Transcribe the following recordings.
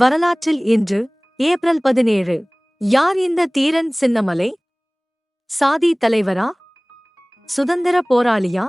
வரலாற்றில் இன்று ஏப்ரல் பதினேழு. யார் இந்த தீரன் சின்னமலை? சாதி தலைவரா? சுதந்திர போராளியா?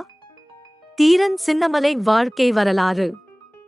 தீரன் சின்னமலை வாழ்க்கை வரலாறு.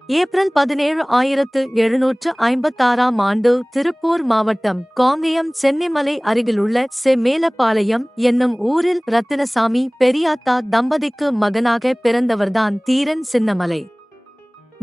ஏப்ரல் பதினேழு ஆயிரத்து எழுநூற்று ஐம்பத்தாறாம் ஆண்டு திருப்பூர் மாவட்டம் காங்கேயம் சென்னிமலை அருகிலுள்ள செம்மேலப்பாளையம் என்னும் ஊரில் ரத்தினசாமி பெரியாத்தா தம்பதிக்கு மகனாக பிறந்தவர்தான் தீரன் சின்னமலை.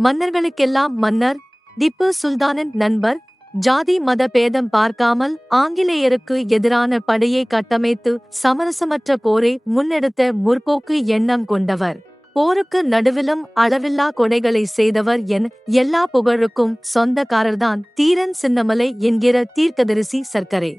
மன்னர்களுக்கெல்லாம் மன்னர் திப்பு சுல்தானின் நண்பர் ஜாதி மத பேதம் பார்க்காமல் ஆங்கிலேயருக்கு எதிரான படையை கட்டமைத்து சமரசமற்ற போரை முன்னெடுத்த முற்போக்கு எண்ணம் கொண்டவர். போருக்கு நடுவிலும் அளவில்லா கொடைகளை செய்தவர் என் எல்லா புகழுக்கும் சொந்தக்காரர்தான் தீரன் சின்னமலை என்கிற தீர்க்கதரிசி சர்க்கரை.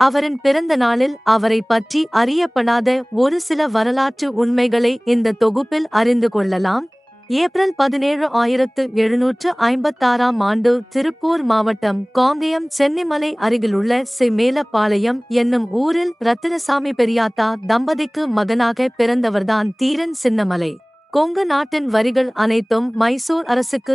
அவரின் பிறந்த நாளில் அவரை பற்றி அறியப்படாத ஒரு சில வரலாற்று உண்மைகளை இந்த தொகுப்பில் அறிந்து கொள்ளலாம். ஏப்ரல் பதினேழு ஆயிரத்து எழுநூற்று ஐம்பத்தாறாம் ஆண்டு திருப்பூர் மாவட்டம் காங்கேயம் சென்னிமலை அருகிலுள்ள செம்மேலப்பாளையம் என்னும் ஊரில் ரத்தினசாமி பெரியாத்தா தம்பதிக்கு மகனாக பிறந்தவர்தான் தீரன் சின்னமலை. கொங்கு நாட்டின் வரிகள் அனைத்தும் மைசூர் அரசுக்கு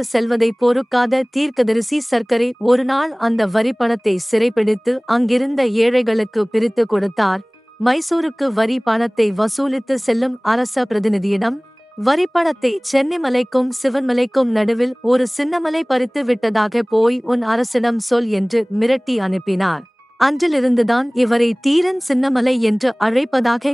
செல்வதை பொறுக்காத தீர்க்கதரிசி சர்க்கரை ஒருநாள் அந்த வரி பணத்தை சிறைப்பிடித்து அங்கிருந்த ஏழைகளுக்கு பிரித்து கொடுத்தார். மைசூருக்கு வரி பணத்தை வசூலித்து செல்லும் அரச பிரதிநிதியிடம் வரிப்பணத்தை சென்னிமலைக்கும் சிவன்மலைக்கும் நடுவில் ஒரு சின்னமலை பறித்து விட்டதாக போய் உன் அரசிடம் சொல் என்று மிரட்டி அனுப்பினார். அன்றிலிருந்துதான் இவரை தீரன் சின்னமலை என்று அழைப்பதாக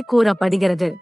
கூறப்படுகிறது.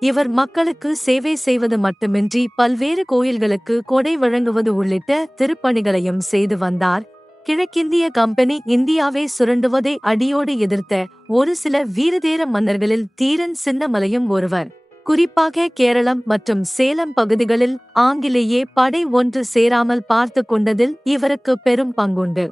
இவர் மக்களுக்கு சேவை செய்வது மட்டுமின்றி பல்வேறு கோயில்களுக்கு கொடை வழங்குவது உள்ளிட்ட திருப்பணிகளையும் செய்து வந்தார். கிழக்கிந்திய கம்பெனி இந்தியாவை சுரண்டுவதை அடியோடு எதிர்த்த ஒரு சில வீரதேர மன்னர்களில் தீரன் சின்னமலையும் ஒருவர். குறிப்பாக கேரளம் மற்றும் சேலம் பகுதிகளில் ஆங்கிலேயே படை ஒன்று சேராமல் பார்த்து கொண்டதில் இவருக்கு பெரும் பங்குண்டு.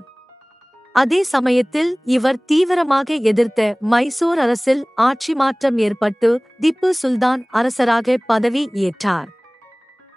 அதே சமயத்தில் இவர் தீவிரமாக எதிர்த்த மைசூர் அரசில் ஆட்சி மாற்றம் ஏற்பட்டு திப்பு சுல்தான் அரசராக பதவி ஏற்றார்.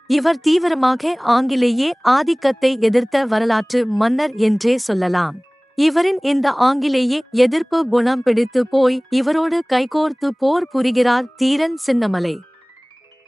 இவர் தீவிரமாக ஆங்கிலேயே ஆதிக்கத்தை எதிர்த்த வரலாற்று மன்னர் என்றே சொல்லலாம். இவரின் இந்த ஆங்கிலேயே எதிர்ப்பு குணம் பிடித்து போய் இவரோடு கைகோர்த்து போர் புரிகிறார் தீரன் சின்னமலை.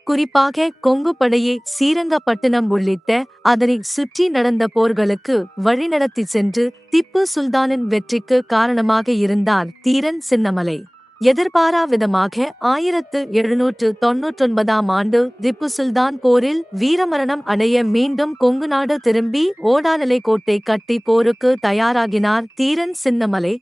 குறிப்பாக கொங்கு படையை சீரங்கப்பட்டினம் உள்ளிட்ட அதனை சுற்றி நடந்த போர்களுக்கு வழிநடத்தி சென்று திப்பு சுல்தானின் வெற்றிக்கு காரணமாக இருந்தார் தீரன் சின்னமலை. எதிர்பாரா விதமாக ஆயிரத்து எழுநூற்று தொன்னூற்றொன்பதாம் ஆண்டு திப்பு சுல்தான் போரில் வீரமரணம் அடைய மீண்டும் கொங்கு நாடு திரும்பி ஓடாநிலை கோட்டை கட்டி போருக்கு தயாராகினார் தீரன் சின்னமலை.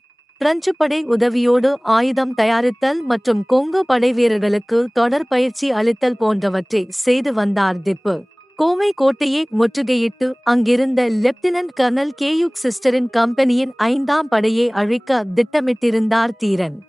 பிரெஞ்சு படை உதவியோடு ஆயுதம் தயாரித்தல் மற்றும் கொங்கு படை வீரர்களுக்கு தொடர் பயிற்சி அளித்தல் போன்றவற்றை செய்து வந்தார் திப்பு. கோவை கோட்டையை முற்றுகையிட்டு அங்கிருந்த லெப்டினன்ட் கர்னல் கேயுக் சிஸ்டரின் கம்பெனியின் ஐந்தாம் படையை அழிக்க திட்டமிட்டிருந்தார் தீரன்.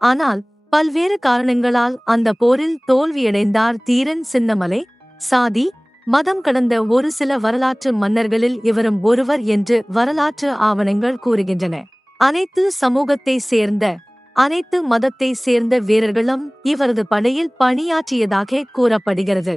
ஆனால் பல்வேறு காரணங்களால் அந்த போரில் தோல்வியடைந்தார் தீரன் சின்னமலை. சாதி மதம் கடந்த ஒரு சில வரலாற்று மன்னர்களில் இவரும் ஒருவர் என்று வரலாற்று ஆவணங்கள் கூறுகின்றன. அனைத்து சமூகத்தை சேர்ந்த அனைத்து மதத்தை சேர்ந்த வீரர்களும் இவரது படையில் பணியாற்றியதாக கூறப்படுகிறது.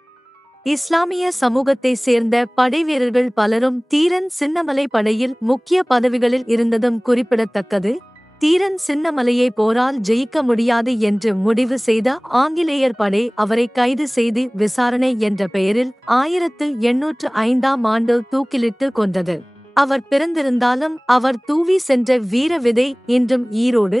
இஸ்லாமிய சமூகத்தை சேர்ந்த படை வீரர்கள் பலரும் தீரன் சின்னமலை படையில் முக்கிய பதவிகளில் இருந்ததும் குறிப்பிடத்தக்கது. தீரன் சின்னமலையை போரால் ஜெயிக்க முடியாது என்று முடிவு செய்த ஆங்கிலேயர் படை அவரை கைது செய்து விசாரணை என்ற பெயரில் ஆயிரத்து எண்ணூற்று ஐந்தாம் ஆண்டு தூக்கிலிட்டு கொண்டது அவர் பிறந்திருந்தாலும் அவர் தூவி சென்ற வீர விதை இன்றும் ஈரோடு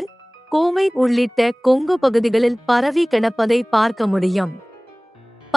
கோவை உள்ளிட்ட கொங்கு பகுதிகளில் பரவி கிடப்பதை பார்க்க முடியும்.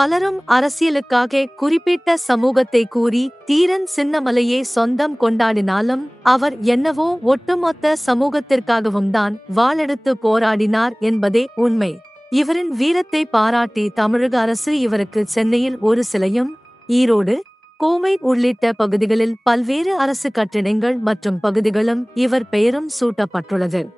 பலரும் அரசியலுக்காக குறிப்பிட்ட சமூகத்தை கூறி தீரன் சின்னமலையை சொந்தம் கொண்டாடினாலும் அவர் என்னவோ ஒட்டுமொத்த சமூகத்திற்காகவும் தான் வாழெடுத்து போராடினார் என்பதே உண்மை. இவரின் வீரத்தை பாராட்டி தமிழக அரசு இவருக்கு சென்னையில் ஒரு சிலையும் ஈரோடு கோவை உள்ளிட்ட பகுதிகளில் பல்வேறு அரசு கட்டிடங்கள் மற்றும் பகுதிகளும் இவர் பெயரும் சூட்டப்பட்டுள்ளது.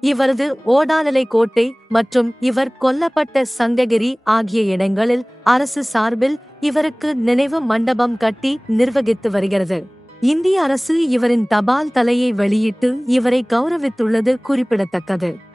இவரது ஓடாலலை கோட்டை மற்றும் இவர் கொல்லப்பட்ட சங்ககிரி ஆகிய இடங்களில் அரசு சார்பில் இவருக்கு நினைவு மண்டபம் கட்டி நிர்வகித்து வருகிறது. இந்திய அரசு இவரின் தபால் தலையை வெளியிட்டு இவரை கௌரவித்துள்ளது குறிப்பிடத்தக்கது.